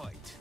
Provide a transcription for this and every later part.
fight.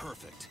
Perfect.